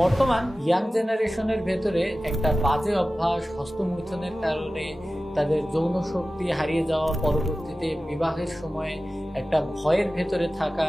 বর্তমান ইয়াং জেনারেশনের ভেতরে একটা বাজে অভ্যাস হস্তমৈথুনের কারণে তাদের যৌন শক্তি হারিয়ে যাওয়া পরবর্তীতে বিবাহের সময় একটা ভয়ের ভেতরে থাকা,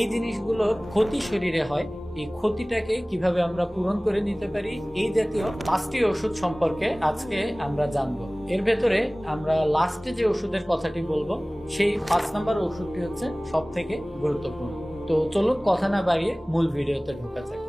এই জিনিসগুলোর ক্ষতি শরীরে হয়। এই ক্ষতিটাকে কীভাবে আমরা পূরণ করে নিতে পারি, এই জাতীয় পাঁচটি ওষুধ সম্পর্কে আজকে আমরা জানব। এর ভেতরে আমরা লাস্টে যে ওষুধের কথাটি বলব, সেই পাঁচ নাম্বার ওষুধটি হচ্ছে সব থেকে গুরুত্বপূর্ণ। তো চলুন কথা না বাড়িয়ে মূল ভিডিওতে ঢোকা যাক।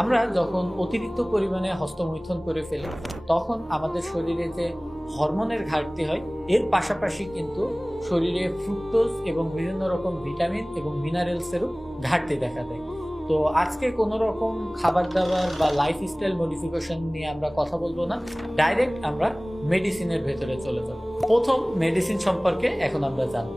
আমরা যখন অতিরিক্ত পরিমাণে হস্তমৈথন করে ফেলি, তখন আমাদের শরীরে যে হরমোনের ঘাটতি হয়, এর পাশাপাশি কিন্তু শরীরে ফ্রুক্টোজ এবং বিভিন্ন রকম ভিটামিন এবং মিনারেলসেরও ঘাটতি দেখা দেয়। তো আজকে কোনো রকম খাবার দাবার বা লাইফস্টাইল মডিফিকেশন নিয়ে আমরা কথা বলব না ডাইরেক্ট আমরা মেডিসিনের ভেতরে চলে যাব। প্রথম মেডিসিন সম্পর্কে এখন আমরা জানব।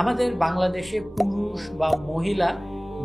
আমাদের বাংলাদেশে পুরুষ বা মহিলা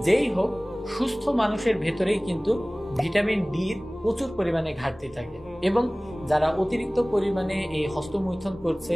যেই হোক সুস্থ মানুষের ভেতরেই কিন্তু ভিটামিন ডির প্রচুর পরিমাণে ঘাটতি থাকে এবং যারা অতিরিক্ত পরিমাণে এই হস্তমৈথুন করছে,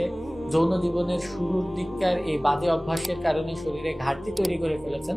যৌন জীবনের শুরুর দিককার এই বাজে অভ্যাসের কারণে শরীরে ঘাটতি তৈরি করে ফেলেছেন,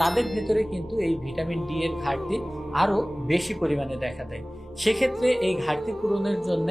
তাদের ভেতরে কিন্তু এই ভিটামিন ডি এর ঘাটতি আরও বেশি পরিমাণে দেখা দেয়। সেক্ষেত্রে এই ঘাটতি পূরণের জন্য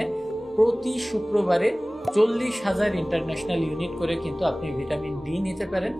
প্রতি শুক্রবারে চল্লিশ হাজার ইন্টারন্যাশনাল ইউনিট করে কিন্তু আপনি ভিটামিন ডি নিতে পারেন।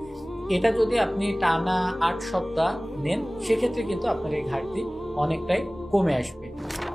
এটা যদি আপনি টানা আট সপ্তাহ নেন, সেক্ষেত্রে কিন্তু আপনার এই ঘাটতি অনেকটাই কমে আসবে।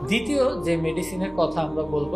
দ্বিতীয় যে মেডিসিনের কথা আমরা বলব,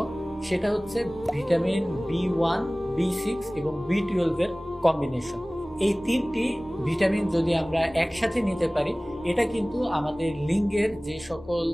সেটা হচ্ছে vitamin B one B six এবং বি টুয়েলভের কম্বিনেশন এই তিনটি ভিটামিন যদি আমরা একসাথে নিতে পারি, এটা কিন্তু আমাদের লিঙ্গের যে সকল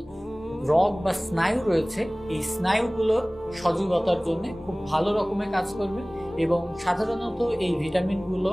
রগ বা স্নায়ু রয়েছে, এই স্নায়ুগুলোর সজীবতার জন্য খুব ভালো রকমের কাজ করবে এবং সাধারণত এই ভিটামিনগুলো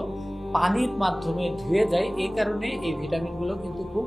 পানির মাধ্যমে ধুয়ে যায়, এই কারণে এই ভিটামিনগুলো কিন্তু খুব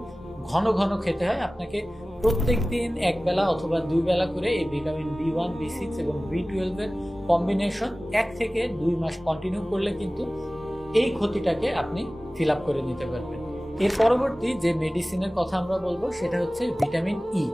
ঘন ঘন খেতে হয়। আপনাকে প্রত্যেক দিন এক বেলা অথবা দুই বেলা করে এই vitamin B one, B six এবং বি টুয়েলভের কম্বিনেশন এক থেকে দুই মাস কন্টিনিউ করলে কিন্তু এই ক্ষতিটাকে আপনি ফিল আপ করে নিতে পারবেন। এর পরবর্তী যে মেডিসিনের কথা আমরা বলব, সেটা হচ্ছে ভিটামিন ই।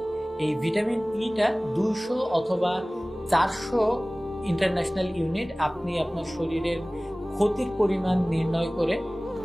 এই ভিটামিন ইটা দুইশো অথবা চারশো ইন্টারন্যাশনাল ইউনিট আপনি আপনার শরীরের ক্ষতির পরিমাণ নির্ণয় করে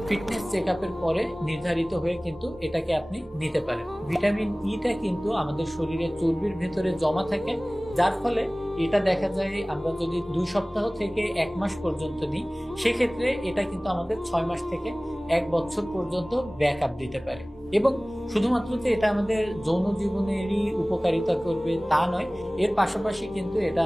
ফিটনেস চেক পরে নির্ধারিত হয়ে কিন্তু এটাকে আপনি নিতে পারেন। ভিটামিন ইটা কিন্তু আমাদের শরীরে চর্বির ভেতরে জমা থাকে, যার ফলে এটা দেখা যায় আমরা যদি দুই সপ্তাহ থেকে এক মাস পর্যন্ত নিই, সেক্ষেত্রে এটা কিন্তু আমাদের ছয় মাস থেকে এক বছর পর্যন্ত ব্যাক দিতে পারে। এবং শুধুমাত্র যে এটা আমাদের যৌন জীবনেরই উপকারিতা করবে তা নয়, এর পাশাপাশি কিন্তু এটা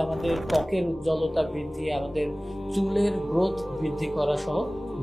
আমাদের ত্বকের উজ্জ্বলতা বৃদ্ধি, আমাদের চুলের গ্রোথ বৃদ্ধি করা সহ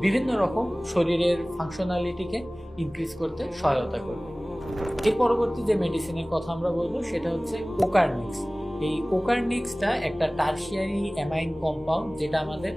বিভিন্ন রকম শরীরের ফাংশনালিটিকে ইনক্রিজ করতে সহায়তা করবে। এর পরবর্তী যে মেডিসিনের কথা আমরা বলব সেটা হচ্ছে ওকারনিক্স এই ওকারনিক্সটা একটা টার্সিয়ারি অ্যামাইন কম্পাউন্ড যেটা আমাদের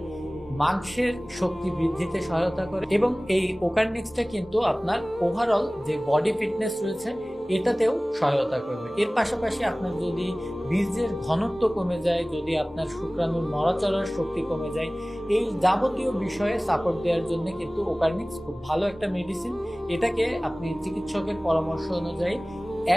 মাংসের শক্তি বৃদ্ধিতে সহায়তা করে এবং এই ওকারনিক্সটা কিন্তু আপনার ওভারঅল যে বডি ফিটনেস রয়েছে, এটাতেও সহায়তা করবে। এর পাশাপাশি আপনার যদি বীর্যের ঘনত্ব কমে যায়, যদি আপনার শুক্রাণুর নড়াচড়ার শক্তি কমে যায়, এই যাবতীয় বিষয়ে সাপোর্ট দেওয়ার জন্য কিন্তু ওকারনিক্স খুব ভালো একটা মেডিসিন এটাকে আপনি চিকিৎসকের পরামর্শ অনুযায়ী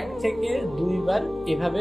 এক থেকে দুইবার এভাবে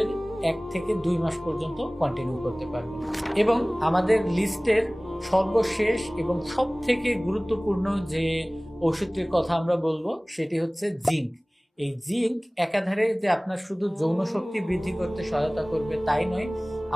এক থেকে দুই মাস পর্যন্ত কন্টিনিউ করতে পারবেন। এবং আমাদের লিস্টের সর্বশেষ এবং সব থেকে গুরুত্বপূর্ণ যে ওষুধটির কথা আমরা বলব সেটি হচ্ছে জিঙ্ক। এই জিঙ্ক একাধারে যে আপনার শুধু যৌন শক্তি বৃদ্ধি করতে সহায়তা করবে তাই নয়,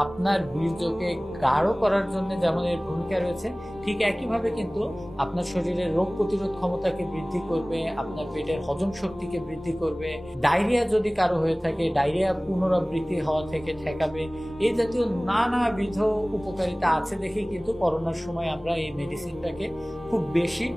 আপনার বীর্যকে গাঢ় করার জন্য যেমন এর ভূমিকা রয়েছে, ঠিক একইভাবে কিন্তু আপনার শরীরের রোগ প্রতিরোধ ক্ষমতাকে বৃদ্ধি করবে, আপনার পেটের হজম শক্তিকে বৃদ্ধি করবে, ডায়রিয়া যদি কারও হয়ে থাকে, ডায়রিয়া পুনরাবৃত্তি হওয়া থেকে ঠেকাবে, এই জাতীয় নানাবিধ উপকারিতা আছে দেখেই কিন্তু করোনার সময় আমরা এই মেডিসিনটাকে খুব বেশি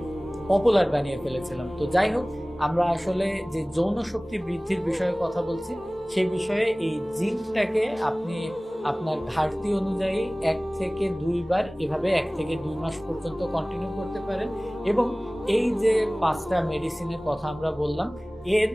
পপুলার বানিয়ে ফেলেছিলাম। তো যাই হোক, আমরা আসলে যে যৌন শক্তি বৃদ্ধির বিষয়ে কথা বলছি সেই বিষয়ে এই জিঙ্কটাকে আপনি আপনার ঘাটতি অনুযায়ী এক থেকে দুইবার, এভাবে এক থেকে দুই মাস পর্যন্ত কন্টিনিউ করতে পারেন। এবং এই যে পাঁচটা মেডিসিনের কথা আমরা বললাম, এর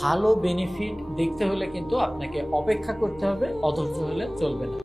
ভালো বেনিফিট দেখতে হলে কিন্তু আপনাকে অপেক্ষা করতে হবে, অধৈর্য হলে চলবে না।